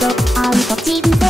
とアウトチンポ